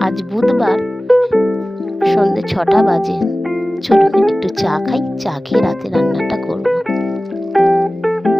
আজ বুধবার সন্ধে ছটা বাজে। চলুন একটু চা খাই, চা খেয়ে রাতে রান্নাটা করব।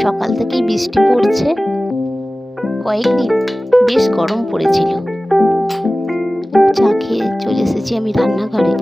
সকাল থেকেই বৃষ্টি পড়ছে। কয়েকদিন বেশ গরম পড়েছিল। চা খেয়ে চলে এসেছি আমি রান্নাঘরে।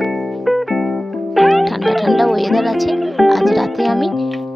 ঠান্ডা ঠান্ডা ওয়েদার আছে। আজ রাতে আমি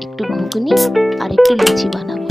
একটু ঘুগনি আর একটু লুচি বানাবো।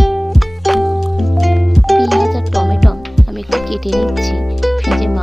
পেঁয়াজ আর টমেটো আমি একটু কেটে নিচ্ছি।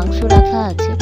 মাংস রাখা আছে।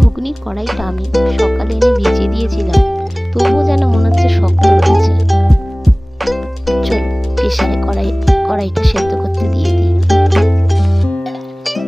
ঘুগনির কড়াইটা আমি সকালে এনে ভিজিয়ে দিয়েছিলাম। তবুও যেন মনে হচ্ছে শক্ত রয়েছে চল প্রেশারে কড়াই, কড়াইটা সেদ্ধ করতে দিয়ে দিই।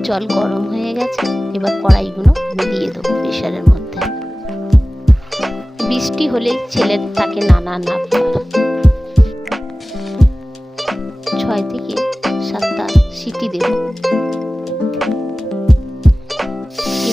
জল গরম হয়ে গেছে, এবার কড়াইগুলো দিয়ে দেবো প্রেশারের মধ্যে। বৃষ্টি হলেই ছেলের থাকে নানা না ছয় থেকে সাতটা সিটি দেব।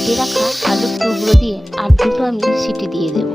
কেটে রাখা আলুর টুকরো দিয়ে আর দুটো আমি সিটি দিয়ে দেব।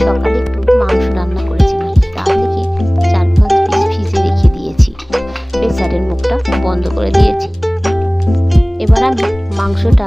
সকালে একটু মাংস রান্না করেছিলাম তা থেকে চার পাঁচ পিস ফ্রিজে রেখে দিয়েছি। প্রেসারের মুখটা বন্ধ করে দিয়েছি। এবার আমি মাংসটা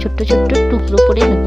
ছোট্ট ছোট্ট টুকরো করে নেব।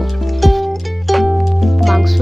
মাংস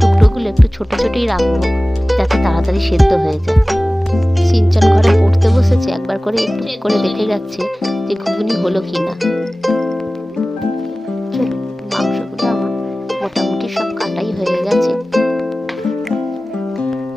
টুকরোগুলো একটু ছোট ছোটই রাখব, যাতে তাড়াতাড়ি সেদ্ধ হয়ে যায়। সিনচান ঘরে পড়তে বসেছে, একবার করে একটু করে দেখে যাচ্ছে যে ঘুগনি হলো কি না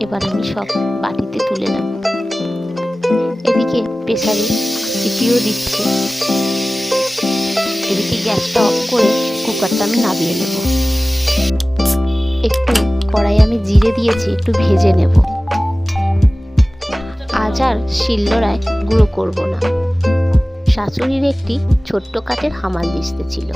এবার আমি সব বাটিতে তুলে নেব। এদিকে প্রেসারে সিটিও দিচ্ছে। এদিকে গ্যাসটা অফ করে কুকারটা আমি নামিয়ে নেব। একটু কড়াই আমি জিরে দিয়েছি, একটু ভেজে নেব। আজ আর শিলনোড়ায় গুঁড়ো করব না। শাশুড়ির একটি ছোট্ট কাঠের হামাল দিস্তে ছিল।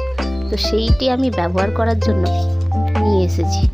তো সেইটি আমি ব্যবহার করার জন্য নিয়ে এসেছি।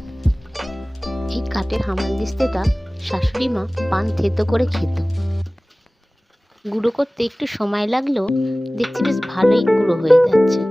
কাঠের হামাল দিস্তেটা শাশুড়ি মা পান থেতো করে খেত। গুঁড়ো করতে একটু সময় লাগলেও দেখছি বেশ ভালোই গুঁড়ো হয়ে যাচ্ছে।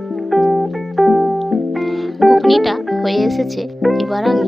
ঘুগনিটা হয়ে এসেছে, এবার আমি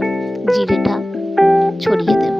জিরেটা ছড়িয়ে দেব।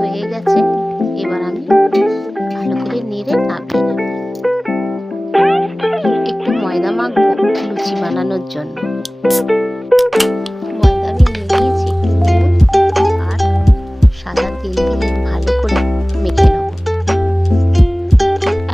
হয়ে গেছে, এবার আমি ভালো করে একটু ময়দা মাখবো। লুচি বানানোর জন্য। ময়দা আমি নিয়ে নিয়েছি আর সাদা করে মেখে নেব।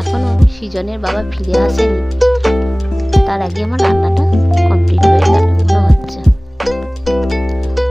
এখনও সৃজনের বাবা ফিরে আসেনি। তার আগে আমার রান্নাটা কমপ্লিট হয়ে গেল, মনে হচ্ছে।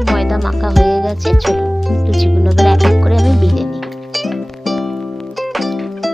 ময়দা মাখা হয়ে গেছে, চলো লুচিগুলো এবার এক এক করে আমি বেলে নিই।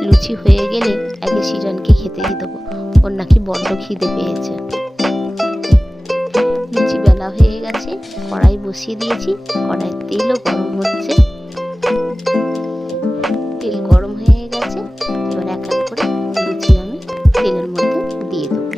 লুচি হয়ে গেলে আগে সৃজনকে খেতে দিয়ে দেবো। ওর নাকি বড্ড খিদে পেয়েছে। বেলা হয়ে গেছে, কড়াই বসিয়ে দিয়েছি কড়াইয়ের তেলও গরম হচ্ছে। তেল গরম হয়ে গেছে, এবার এক এক করে লুচি আমি তেলের মধ্যে দিয়ে দেবো।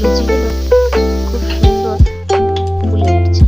লুচিগুলো খুব সুন্দর ফুলে উঠছে।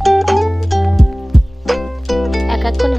এক এক করে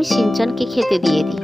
আমি সিঞ্চনকে খেতে দিয়ে দিই।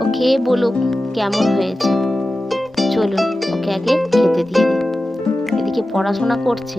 ও খেয়ে বলুক কেমন হয়েছে। চলুন, ওকে আগে খেতে দিয়ে দিই। এদিকে পড়াশোনা করছে।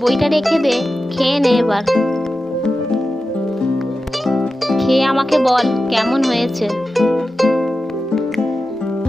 বইটা রেখে দে, খেয়ে নে এবার। খেয়ে আমাকে বল, কেমন হয়েছে?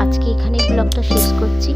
আজকে এখানে ব্লগটা শেষ করছি।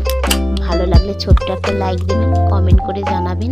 ভালো লাগলে ছোট্ট একটা লাইক দেবেন কমেন্ট করে জানাবেন।